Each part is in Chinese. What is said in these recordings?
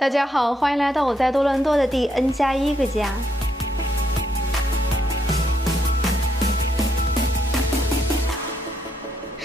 大家好，欢迎来到我在多伦多的第 N 加一个家。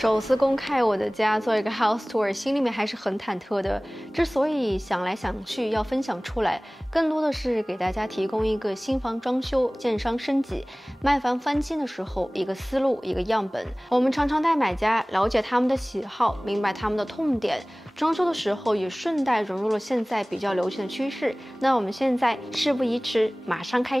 首次公开我的家做一个 house tour，心里面还是很忐忑的。之所以想来想去要分享出来，更多的是给大家提供一个新房装修、建商升级、卖房翻新的时候一个思路、一个样本。我们常常带买家了解他们的喜好，明白他们的痛点，装修的时候也顺带融入了现在比较流行的趋势。那我们现在事不宜迟，马上开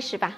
始吧。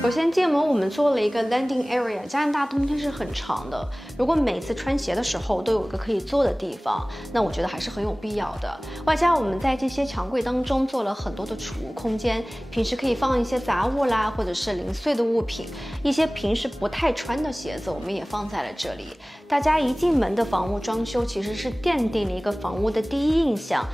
首先，建模我们做了一个 landing area。加拿大冬天是很长的，如果每次穿鞋的时候都有一个可以坐的地方，那我觉得还是很有必要的。外加我们在这些墙柜当中做了很多的储物空间，平时可以放一些杂物啦，或者是零碎的物品，一些平时不太穿的鞋子，我们也放在了这里。大家一进门的房屋装修其实是奠定了一个房屋的第一印象。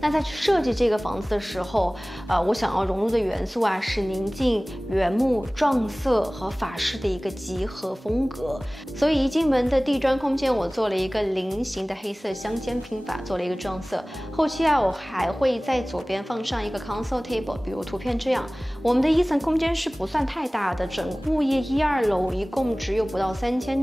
那在设计这个房子的时候，呃，我想要融入的元素啊是宁静、原木、壮。撞色和法式的一个集合风格，所以一进门的地砖空间，我做了一个菱形的黑色相间拼法，做了一个撞色。后期啊，我还会在左边放上一个 console table，比如图片这样。我们的一层空间是不算太大的，整物业一二楼一共只有不到三千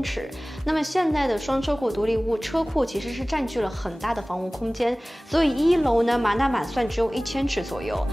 尺。那么现在的双车库独立屋，车库其实是占据了很大的房屋空间，所以一楼呢满打满算只有一千尺左右。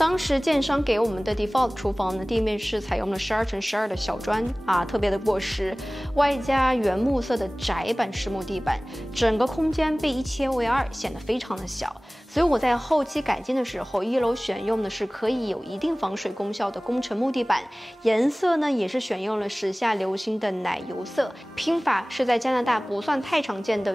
当时建商给我们的 default 厨房呢，地面是采用了十二乘十二的小砖啊，特别的过时，外加原木色的窄板实木地板，整个空间被一切为二，显得非常的小。所以我在后期改进的时候，一楼选用的是可以有一定防水功效的工程木地板，颜色呢也是选用了时下流行的奶油色，拼法是在加拿大不算太常见的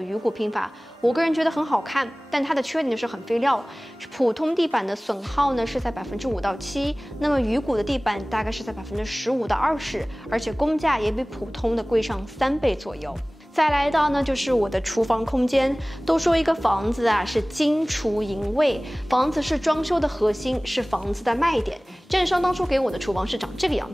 鱼骨拼法，我个人觉得很好看，但它的缺点就是很费料，普通地板的损耗呢是在。百分之五到七，那么鱼骨的地板大概是在百分之十五到二十，而且工价也比普通的贵上三倍左右。再来到呢，就是我的厨房空间。都说一个房子啊是金厨银卫，房子是装修的核心，是房子的卖点。建商当初给我的厨房是长这个样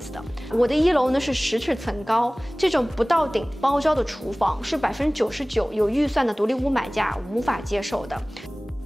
子的。我的一楼呢是十尺层高，这种不到顶包胶的厨房是百分之九十九有预算的独立屋买家无法接受的。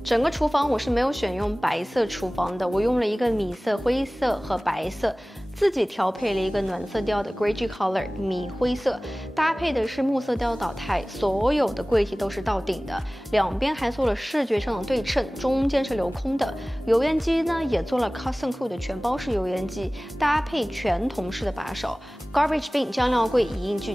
整个厨房我是没有选用白色厨房的，我用了一个米色、灰色和白色。自己调配了一个暖色调的 grey color 米灰色，搭配的是木色调岛台，所有的柜体都是到顶的，两边还做了视觉上的对称，中间是留空的。油烟机呢也做了 custom cool 的全包式油烟机，搭配全铜式的把手，garbage bin 酱料柜一应俱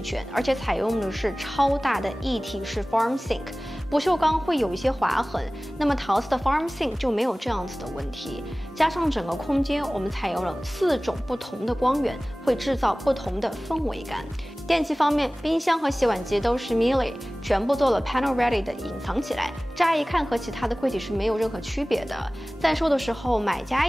全，而且采用的是超大的一体式 farm sink，不锈钢会有一些划痕，那么陶瓷的 farm sink 就没有这样子的问题。加上整个空间，我们采用了四种不同。同的光源会制造不同的氛围感。电器方面，冰箱和洗碗机都是 Miele，全部做了 panel ready 的隐藏起来，乍一看和其他的柜体是没有任何区别的。在售的时候，买家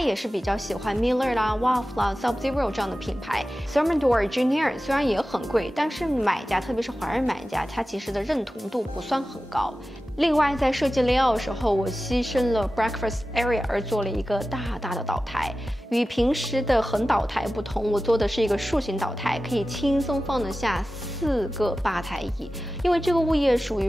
也是比较喜欢 Miele 啦、Wolf 啦、Sub Zero 这样的品牌。Thermador Junior 虽然也很贵，但是买家，特别是华人买家，他其实的认同度不算很高。另外，在设计 layout 的时候，我牺牲了 breakfast area 而做了一个大大的岛台。与平时的横岛台不同，我做的是一个竖形岛台，可以轻松放得下四个吧台椅。因为这个物业属于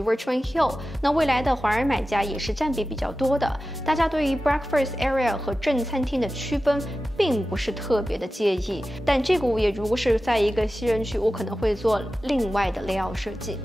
Richmond Hill，那未来的华人买家也是占比比较多的，大家对于 breakfast area 和正餐厅的区分并不是特别的介意。但这个物业如果是在一个西人区，我可能会做另外的 layout 设计。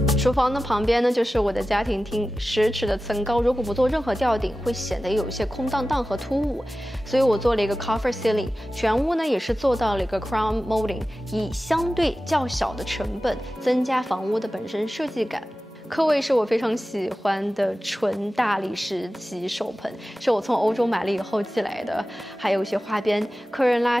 厨房的旁边呢，就是我的家庭厅，十尺的层高，如果不做任何吊顶，会显得有一些空荡荡和突兀，所以我做了一个 cover ceiling，全屋呢也是做到了一个 crown molding，以相对较小的成本增加房屋的本身设计感。客位是我非常喜欢的纯大理石洗手盆，是我从欧洲买了以后寄来的，还有一些花边，客人拉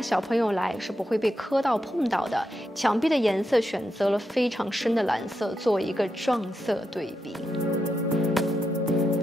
小朋友来是不会被磕到碰到的。墙壁的颜色选择了非常深的蓝色，做一个撞色对比。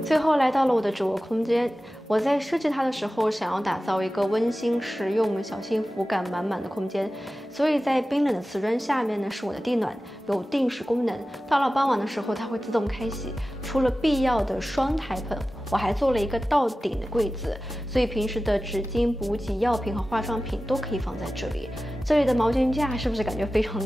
最后来到了我的主卧空间，我在设计它的时候，想要打造一个温馨、实用、小幸福感满满的空间，所以在冰冷的瓷砖下面呢是我的地暖，有定时功能，到了傍晚的时候它会自动开启。除了必要的双台盆，我还做了一个到顶的柜子，所以平时的纸巾、补给药品和化妆品都可以放在这里。这里的毛巾架是不是感觉非常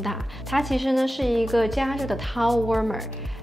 大？它其实呢是一个加热的 towel warmer。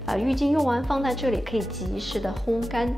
啊，浴巾用完放在这里可以及时的烘干。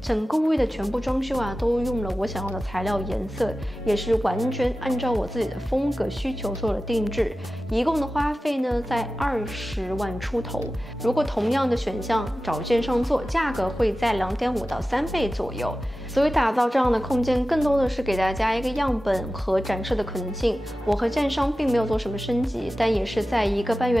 整个屋的全部装修啊，都用了我想要的材料颜色，也是完全按照我自己的风格需求做了定制。一共的花费呢，在二十万出头。如果同样的选项找建商做，价格会在两点五到三倍左右。所以打造这样的空间，更多的是给大家一个样本和展示的可能性。我和建商并没有做什么升级，但也是在一个半月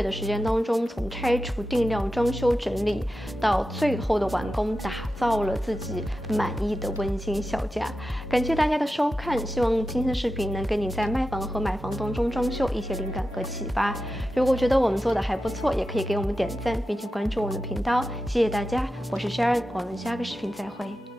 的时间当中，从拆除、定料、装修、整理到最后的完工，打造了自己满意的温馨小家。感谢大家的收看，希望今天的视频能给你在卖房和买房当中装修一些灵感和启发。如果觉得我们做的还不错，也可以给我们点赞，并且关注我们的频道。谢谢大家，我是 Sharon，我们下个视频再会。